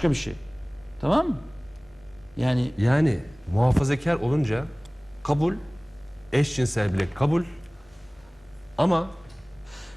başka bir şey. Tamam mı? Yani Yani muhafazakar olunca kabul. eşcinsel bile kabul ama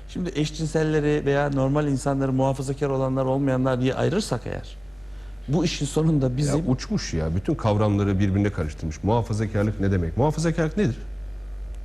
Şimdi eşcinselleri veya normal insanları muhafazakar olanlar olmayanlar diye ayırırsak eğer bu işin sonunda ya bizim uçmuş ya bütün kavramları birbirine karıştırmış. Muhafazakarlık ne demek? Muhafazakarlık nedir?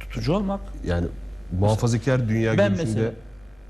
tutucu olmak. Yani muhafazakar dünya Ben görüşünde mesela-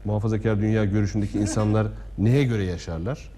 muhafazakar dünya görüşündeki insanlar neye göre yaşarlar?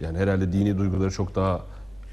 Yani herhalde dini duyguları çok daha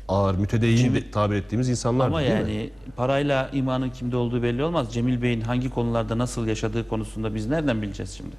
ağır, mütedeyyin Şimdi- tabir ettiğimiz insanlar Ama değil mi? yani parayla imanın kimde olduğu belli olmaz. Cemil Bey'in hangi konularda nasıl yaşadığı konusunda biz nereden bileceğiz şimdi?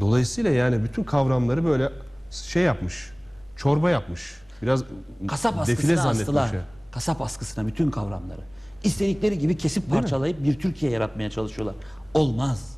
Dolayısıyla yani bütün kavramları böyle şey yapmış, çorba yapmış. Biraz Kasap askısına astılar. ya. Kasap askısına bütün kavramları. İstedikleri gibi kesip parçalayıp bir Türkiye yaratmaya çalışıyorlar. Olmaz.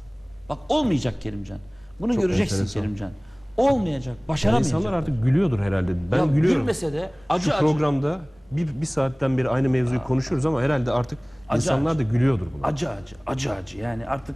Bak olmayacak Kerimcan. Bunu Çok göreceksin enteresan. Kerimcan. Olmayacak, başaramayacak. insanlar artık gülüyordur herhalde. Ben Ya gülüyorum. Gülmese de acı Şu acı. programda bir, bir saatten beri aynı mevzuyu konuşuyoruz ama herhalde artık Acı insanlar acı. da gülüyordur buna. Acı acı, acı acı. Yani artık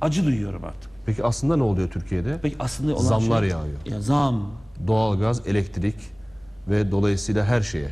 acı duyuyorum artık. Peki aslında ne oluyor Türkiye'de? Peki aslında olan Zamlar şey, yağıyor. Ya zam. Doğalgaz, elektrik ve dolayısıyla her şeye.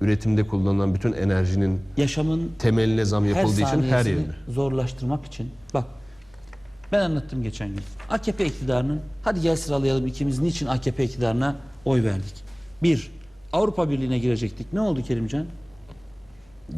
Üretimde kullanılan bütün enerjinin Yaşamın temeline zam her yapıldığı için her saniyesini yerine. zorlaştırmak için. Bak ben anlattım geçen gün. AKP iktidarının hadi gel sıralayalım ikimiz niçin AKP iktidarına oy verdik. Bir, Avrupa Birliği'ne girecektik. Ne oldu Kerimcan?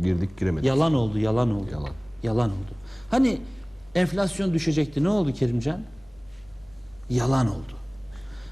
Girdik giremedik. Yalan oldu, yalan oldu. Yalan. Yalan oldu. Hani enflasyon düşecekti. Ne oldu Kerimcan? Yalan oldu.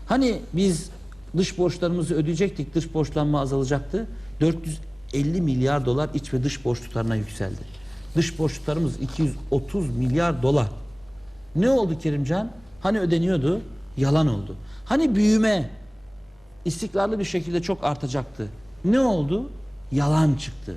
Hani biz dış borçlarımızı ödeyecektik. Dış borçlanma azalacaktı. 450 milyar dolar iç ve dış borç tutarına yükseldi. Dış borç tutarımız 230 milyar dolar. Ne oldu Kerimcan? Hani ödeniyordu? Yalan oldu. Hani büyüme istikrarlı bir şekilde çok artacaktı. Ne oldu? Yalan çıktı.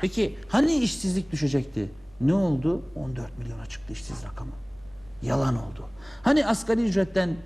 Peki hani işsizlik düşecekti? Ne oldu? 14 milyona çıktı işsiz rakamı. Yalan oldu. Hani asgari ücretten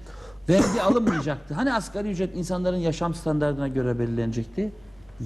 vergi alınmayacaktı? Hani asgari ücret insanların yaşam standartına göre belirlenecekti?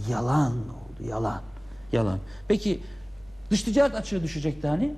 Yalan oldu, yalan. Yalan. Peki dış ticaret açığı düşecekti hani?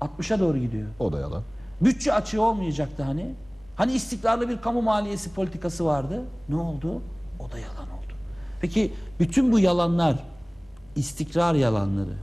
60'a doğru gidiyor. O da yalan. Bütçe açığı olmayacaktı hani. Hani istikrarlı bir kamu maliyesi politikası vardı. Ne oldu? O da yalan oldu. Peki bütün bu yalanlar, istikrar yalanları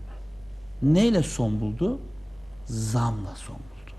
neyle son buldu? Zamla son buldu.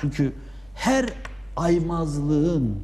Çünkü her aymazlığın,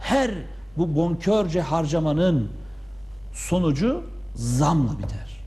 her bu bonkörce harcamanın sonucu zamla biter.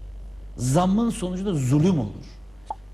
Zammın sonucu da zulüm olur.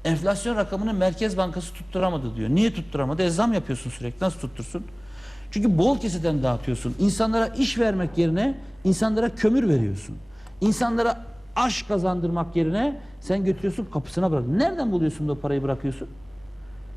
Enflasyon rakamını Merkez Bankası tutturamadı diyor. Niye tutturamadı? E zam yapıyorsun sürekli. Nasıl tuttursun? Çünkü bol keseden dağıtıyorsun. İnsanlara iş vermek yerine insanlara kömür veriyorsun. İnsanlara aş kazandırmak yerine sen götürüyorsun kapısına bırak. Nereden buluyorsun da parayı bırakıyorsun?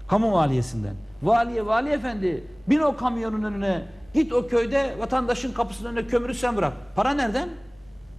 Kamu maliyesinden. Valiye, vali efendi bin o kamyonun önüne git o köyde vatandaşın kapısının önüne kömürü sen bırak. Para nereden?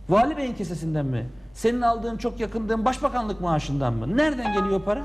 Vali beyin kesesinden mi? Senin aldığın çok yakındığın başbakanlık maaşından mı? Nereden geliyor para?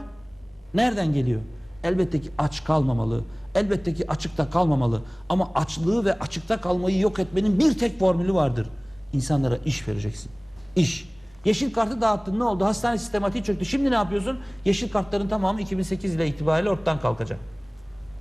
Nereden geliyor? Elbette ki aç kalmamalı. Elbette ki açıkta kalmamalı. Ama açlığı ve açıkta kalmayı yok etmenin bir tek formülü vardır. İnsanlara iş vereceksin. İş. Yeşil kartı dağıttın ne oldu? Hastane sistematiği çöktü. Şimdi ne yapıyorsun? Yeşil kartların tamamı 2008 ile itibariyle ortadan kalkacak.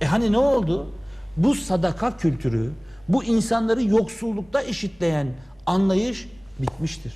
E hani ne oldu? Bu sadaka kültürü, bu insanları yoksullukta eşitleyen anlayış bitmiştir.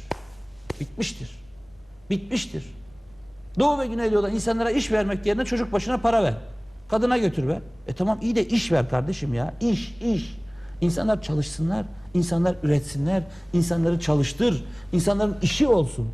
Bitmiştir. Bitmiştir. Doğu ve Güneydoğu'da insanlara iş vermek yerine çocuk başına para ver. Kadına götür ver. E tamam iyi de iş ver kardeşim ya. İş, iş. İnsanlar çalışsınlar, insanlar üretsinler, insanları çalıştır, insanların işi olsun.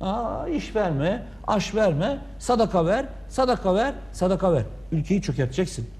Aa, iş verme, aş verme, sadaka ver, sadaka ver, sadaka ver. Ülkeyi çökerteceksin.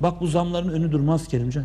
Bak bu zamların önü durmaz Kerimcan.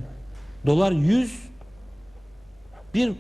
Dolar 100, bir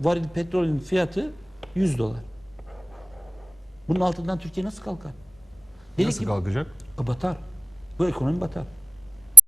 varil petrolün fiyatı 100 dolar. Bunun altından Türkiye nasıl kalkar? Deli Nasıl gibi- kalkacak? Batar. Bu ekonomi batar.